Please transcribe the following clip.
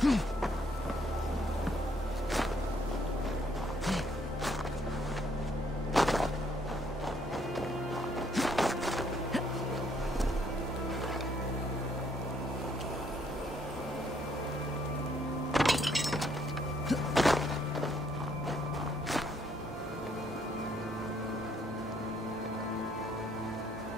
Hmm.